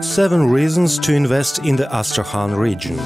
Seven reasons to invest in the Astrakhan region.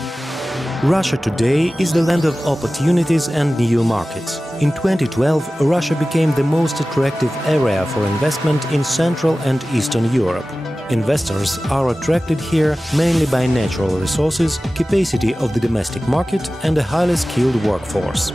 Russia today is the land of opportunities and new markets. In 2012, Russia became the most attractive area for investment in Central and Eastern Europe. Investors are attracted here mainly by natural resources, capacity of the domestic market and a highly skilled workforce.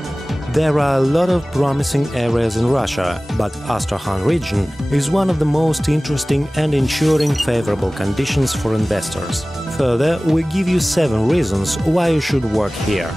There are a lot of promising areas in Russia, but Astrakhan region is one of the most interesting and ensuring favorable conditions for investors. Further, we give you 7 reasons why you should work here.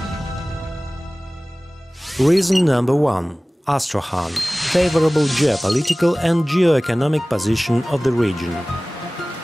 Reason number 1. Astrakhan – favorable geopolitical and geoeconomic position of the region.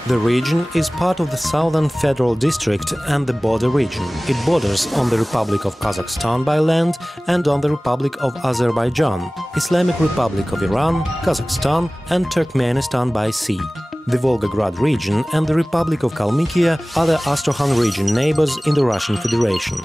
The region is part of the Southern Federal District and the border region. It borders on the Republic of Kazakhstan by land and on the Republic of Azerbaijan, Islamic Republic of Iran, Kazakhstan and Turkmenistan by sea. The Volgograd region and the Republic of Kalmykia are the Astrakhan region neighbors in the Russian Federation.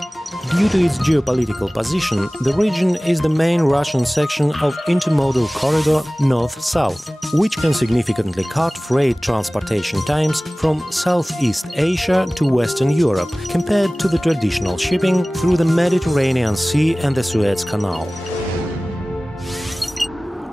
Due to its geopolitical position, the region is the main Russian section of intermodal corridor north-south, which can significantly cut freight transportation times from Southeast Asia to Western Europe compared to the traditional shipping through the Mediterranean Sea and the Suez Canal.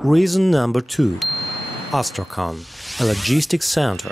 Reason number 2. Astrakhan a logistics center.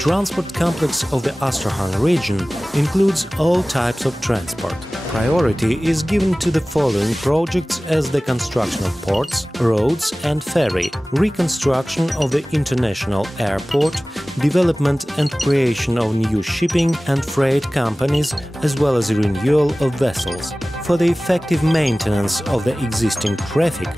Transport complex of the Astrakhan region includes all types of transport. Priority is given to the following projects as the construction of ports, roads and ferry, reconstruction of the international airport, development and creation of new shipping and freight companies, as well as renewal of vessels. For the effective maintenance of the existing traffic,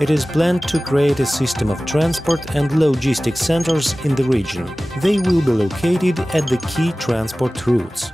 it is planned to create a system of transport and logistic centers in the region. They will be located at the key transport routes.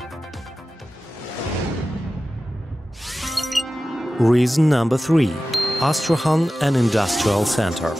Reason number 3. Astrakhan an industrial center.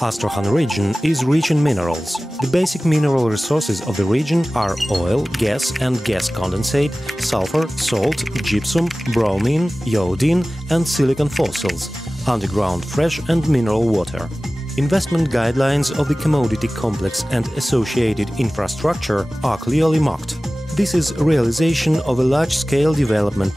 Astrakhan region is rich in minerals. The basic mineral resources of the region are oil, gas and gas condensate, sulfur, salt, gypsum, bromine, iodine and silicon fossils, underground fresh and mineral water. Investment guidelines of the commodity complex and associated infrastructure are clearly marked. This is realization of a large-scale development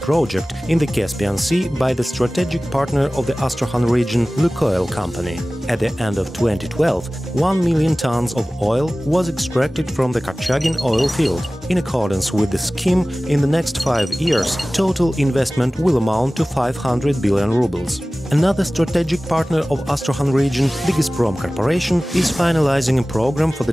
project in the Caspian Sea by the strategic partner of the Astrakhan region, Lukoil company. At the end of 2012, 1 million tons of oil was extracted from the Korchagin oil field. In accordance with the in the next five years, total investment will amount to 500 billion rubles. Another strategic partner of Astrakhan region, the Gazprom Corporation, is finalizing a program for the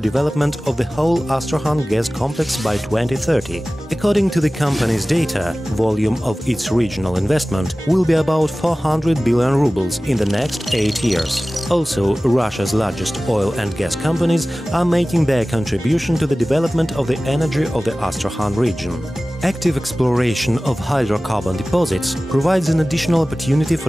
development of the whole Astrakhan gas complex by 2030. According to the company's data, volume of its regional investment will be about 400 billion rubles in the next eight years. Also, Russia's largest oil and gas companies are making their contribution to the development of the energy of the Astrakhan region. Active exploration of hydrocarbon deposits provides an additional opportunity for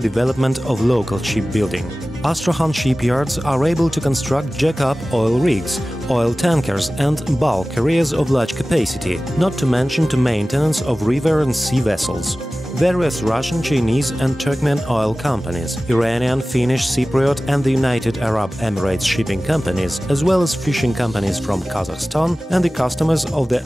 development of local shipbuilding. Astrakhan shipyards are able to construct jack-up oil rigs, oil tankers and bulk carriers of large capacity, not to mention to maintenance of river and sea vessels various Russian, Chinese and Turkmen oil companies, Iranian, Finnish, Cypriot and the United Arab Emirates shipping companies, as well as fishing companies from Kazakhstan and the customers of the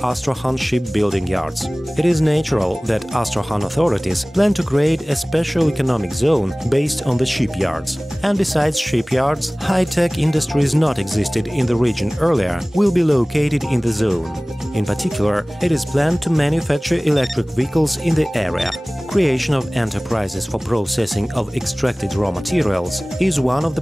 Astrakhan shipbuilding yards. It is natural that Astrakhan authorities plan to create a special economic zone based on the shipyards. And besides shipyards, high-tech industries not existed in the region earlier will be located in the zone. In particular, it is planned to manufacture electric vehicles in the area. Creation of enterprises for processing of extracted raw materials is one of the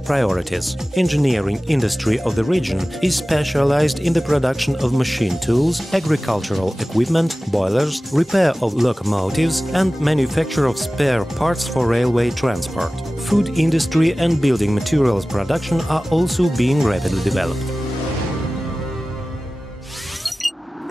priorities. Engineering industry of the region is specialized in the production of machine tools, agricultural equipment, boilers, repair of locomotives and manufacture of spare parts for railway transport. Food industry and building materials production are also being rapidly developed.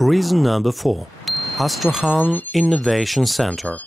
Reason number 4. Astrakhan Innovation Center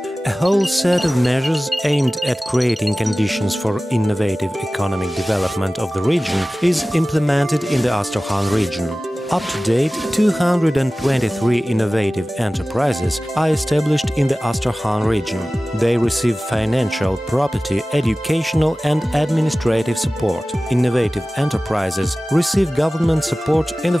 A whole set of measures aimed at creating conditions for innovative economic development of the region is implemented in the Astrakhan region. Up to date, 223 innovative enterprises are established in the Astrakhan region. They receive financial, property, educational and administrative support. Innovative enterprises receive government support in the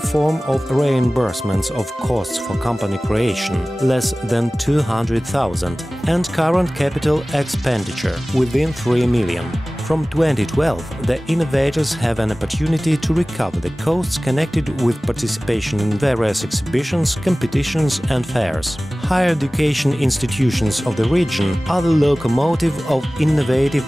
form of reimbursements of costs for company creation, less than 200,000, and current capital expenditure within 3 million. From 2012, the innovators have an opportunity to recover the costs connected with participation in various exhibitions, competitions and fairs. Higher education institutions of the region are the locomotive of innovative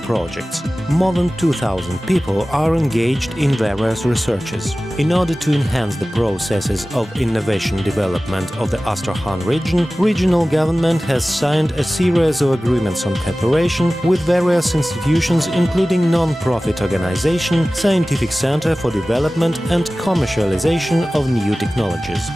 projects. More than 2,000 people are engaged in various researches. In order to enhance the processes of innovation development of the Astrakhan region, regional government has signed a series of agreements on cooperation with various institutions including including non-profit organization, Scientific Center for Development and Commercialization of New Technologies.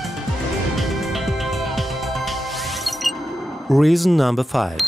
Reason number 5.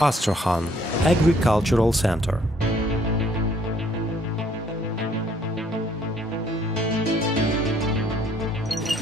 Astrakhan Agricultural Center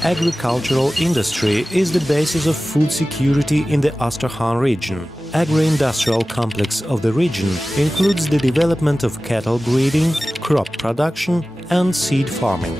Agricultural industry is the basis of food security in the Astrakhan region. Agro-industrial complex of the region includes the development of cattle breeding, crop production and seed farming.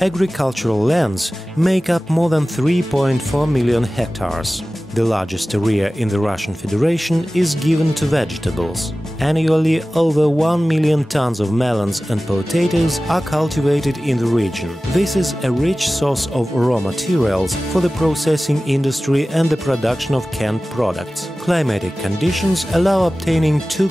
Agricultural lands make up more than 3.4 million hectares. The largest area in the Russian Federation is given to vegetables. Annually, over 1 million tons of melons and potatoes are cultivated in the region. This is a rich source of raw materials for the processing industry and the production of canned products. Climatic conditions allow obtaining two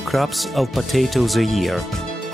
crops of potatoes a year.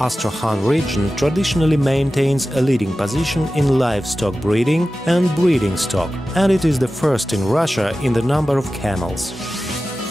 Astrakhan region traditionally maintains a leading position in livestock breeding and breeding stock, and it is the first in Russia in the number of camels.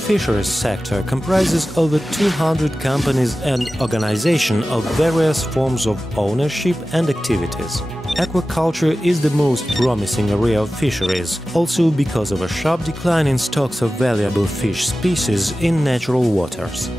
Fisheries sector comprises over 200 companies and organizations of various forms of ownership and activities. Aquaculture is the most promising area of fisheries, also because of a sharp decline in stocks of valuable fish species in natural waters.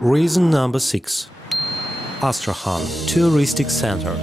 Reason number 6 Astrakhan Touristic Center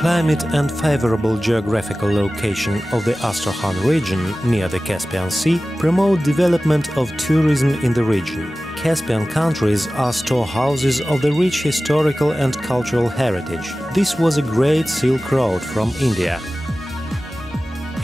Climate and favorable geographical location of the Astrakhan region near the Caspian Sea promote development of tourism in the region. Caspian countries are storehouses of the rich historical and cultural heritage. This was a great Silk Road from India,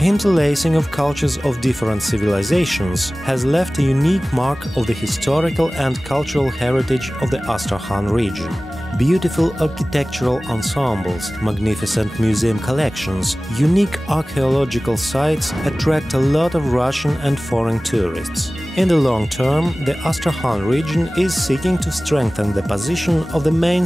interlacing of cultures of different civilizations has left a unique mark of the historical and cultural heritage of the Astrakhan region. Beautiful architectural ensembles, magnificent museum collections, unique archaeological sites attract a lot of Russian and foreign tourists. In the long term, the Astrakhan region is seeking to strengthen the position of the main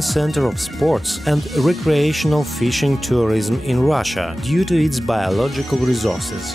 center of sports and recreational fishing tourism in Russia due to its biological resources.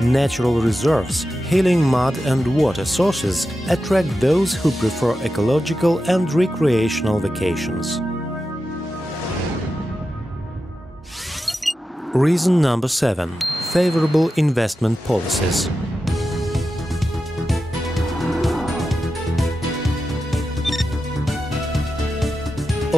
Natural reserves, healing mud and water sources attract those who prefer ecological and recreational vacations. Reason number 7. Favorable investment policies.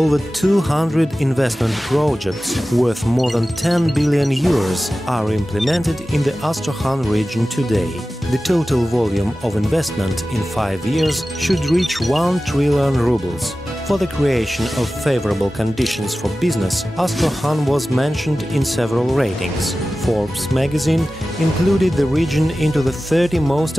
Over 200 investment projects worth more than 10 billion euros are implemented in the Astrakhan region today. The total volume of investment in five years should reach 1 trillion rubles. For the creation of favorable conditions for business, Astrakhan was mentioned in several ratings. Forbes magazine included the region into the 30 most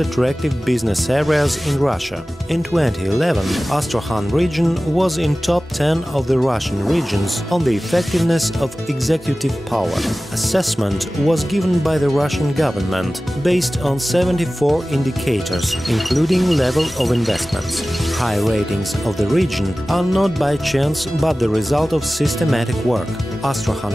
attractive business areas in Russia. In 2011, Astrakhan region was in top 10 of the Russian regions on the effectiveness of executive power. Assessment was given by the Russian government based on 74 indicators, including level of investments. High ratings of the region are not by chance but the result of systematic work. Astrakhan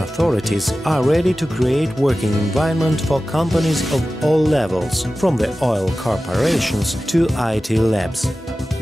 authorities are ready to create working environment for companies of all levels, from the oil corporations to IT labs.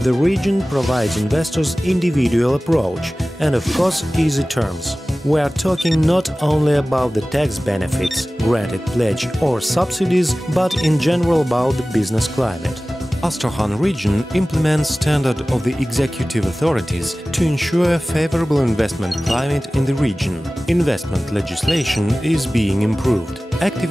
The region provides investors individual approach and of course easy terms. we are talking not only about the tax benefits, granted pledge or subsidies, but in general about the business climate. Astrakhan region implements standard of the executive authorities to ensure a favorable investment climate in the region. Investment legislation is being improved. Active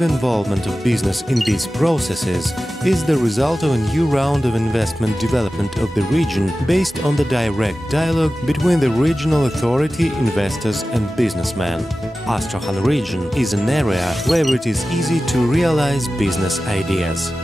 involvement of business in these processes is the result of a new round of investment development of the region based on the direct dialogue between the regional authority, investors and businessmen. Astrakhan region is an area where it is easy to realize business ideas.